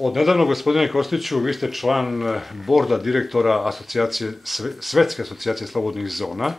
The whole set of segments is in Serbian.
Od nedavno, gospodine Kostiću, vi ste član eh, borda direktora asocijacije, Svetske asocijacije slobodnih zona.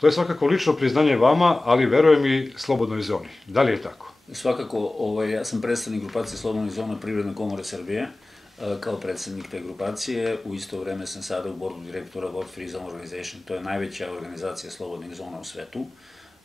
To je svakako lično priznanje vama, ali verujem i slobodnoj zoni. Da li je tako? Svakako, ovaj, ja sam predstavnik grupacije Slobodnih zona Privredne komore Srbije, eh, kao predsednik te grupacije. U isto vreme sam sada u bordu direktora World Free Zone Organization. To je najveća organizacija slobodnih zona u svetu,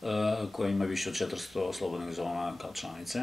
eh, koja ima više od 400 slobodnih zona kao članice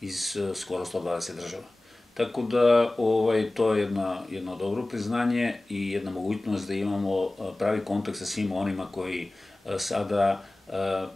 iz skoro 120 država. Tako da ovaj, to je jedna, jedno dobro priznanje i jedna mogućnost da imamo pravi kontakt sa svim onima koji sada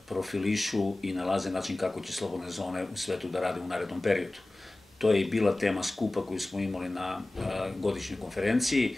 profilišu i nalaze način kako će slobodne zone u svetu da rade u narednom periodu. To je i bila tema skupa koju smo imali na godišnjoj konferenciji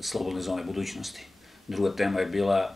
Slobodne zone budućnosti. Druga tema je bila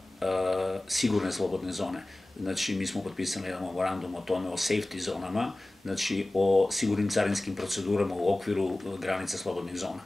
sigurne slobodne zone. Znači, mi smo potpisali jedan memorandum o tome, o safety zonama, znači o sigurnim carinskim procedurama u okviru e, granica slobodnih zona.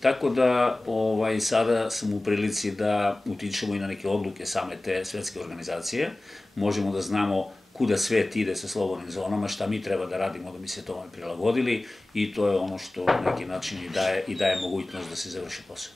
Tako da ovaj, sada sam u prilici da utičemo i na neke odluke same te svetske organizacije. Možemo da znamo kuda svet ide sa slobodnim zonama, šta mi treba da radimo da bi se tome prilagodili i to je ono što na neki način i daje, i daje mogućnost da se završi posao.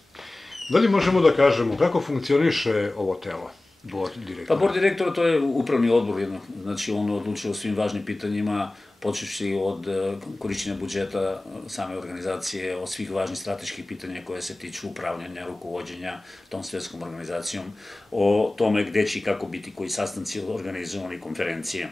Da li možemo da kažemo kako funkcioniše ovo telo? Bord direktora? Pa bord direktora to je upravni odbor, jedno. znači on odlučuje o svim važnim pitanjima, počeši od e, korišćenja budžeta e, same organizacije, od svih važnih strateških pitanja koje se tiču upravljanja, rukovodđenja tom svetskom organizacijom, o tome gde će i kako biti koji sastanci organizovani konferencije.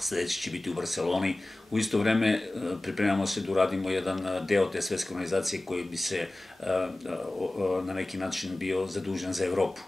Sledeći će biti u Barceloni. U isto vreme e, pripremamo se da uradimo jedan deo te svetske organizacije koji bi se na neki način bio zadužen za Evropu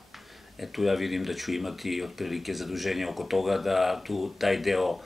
E tu ja vidim da ću imati otprilike zaduženje oko toga da tu taj deo uh,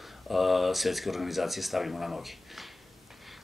svetske organizacije stavimo na noge.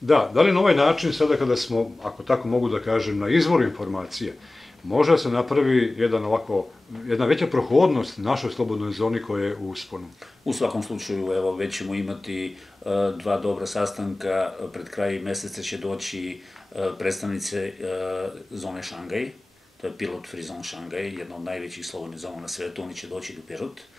Da, da li na ovaj način sada kada smo, ako tako mogu da kažem, na izvoru informacije, može da se napravi jedan ovako, jedna veća prohodnost našoj slobodnoj zoni koja je u usponu? U svakom slučaju, evo, već ćemo imati uh, dva dobra sastanka, pred kraj meseca će doći uh, predstavnice uh, zone Šangaj, to je Pilot Free Zone Šangaj, jedna od najvećih slobodnih zona na svetu, oni će doći do Pirot,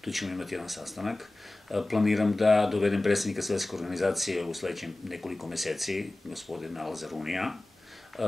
tu ćemo imati jedan sastanak. E, planiram da dovedem predsednika svetske organizacije u sledećem nekoliko meseci, gospodina Lazarunija, e,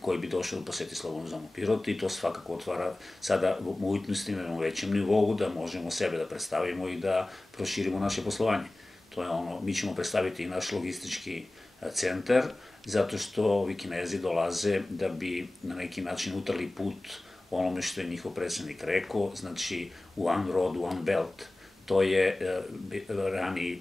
koji bi došao da poseti slobodnu zonu Pirot i to svakako otvara sada mogućnosti na većem nivou da možemo sebe da predstavimo i da proširimo naše poslovanje. To je ono, mi ćemo predstaviti i naš logistički centar, zato što ovi kinezi dolaze da bi na neki način utrli put onome što je njihov predsednik rekao, znači one road, one belt. To je e, rani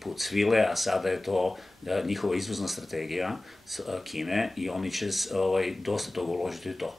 put svile, a sada je to e, njihova izvozna strategija e, Kine i oni će ovaj, dosta toga uložiti u to.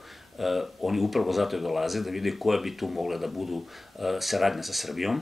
oni upravo zato je dolaze da vide koje bi tu mogle da budu saradnja sa Srbijom,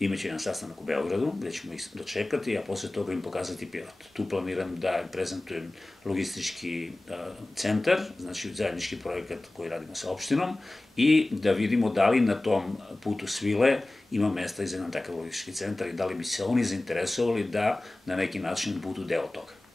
imaće jedan sastanak u Beogradu, gde ćemo ih dočekati, a posle toga im pokazati pilot. Tu planiram da prezentujem logistički uh, centar, znači zajednički projekat koji radimo sa opštinom, i da vidimo da li na tom putu svile ima mesta i za jedan takav logistički centar i da li bi se oni zainteresovali da na neki način budu deo toga.